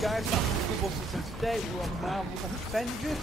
guys, that's Google and today we're on Marvel's Avengers.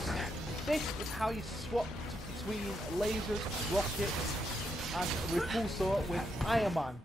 This is how you swap between lasers, rockets and repulsor with Iron Man.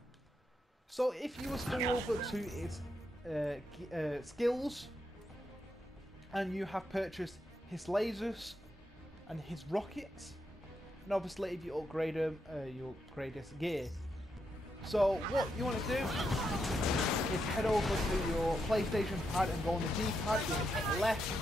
So if you was to go over to his uh, uh, skills and you have purchased his lasers and his rockets, and obviously if you upgrade them, uh, you upgrade his gear. So what you want to do is head over to your PlayStation pad and go on the D-pad, left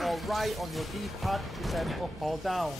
or right on your D-pad, then up or down.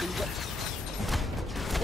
So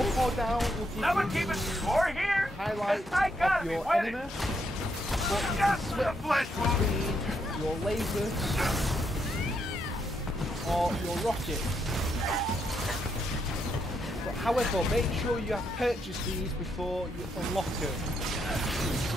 up or down will give Someone you keep a score here? highlight of your enemy. But you can Just for the switch between your lasers or your rocket. But however, make sure you have purchased these before you unlock them.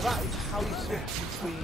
That is how you switch between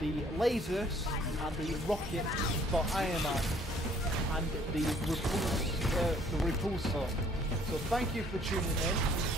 the lasers and the rocket for Iron Man and the, repulse, uh, the repulsor. So thank you for tuning in.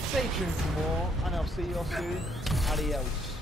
Stay tuned for more, and I'll see you all soon. Adios.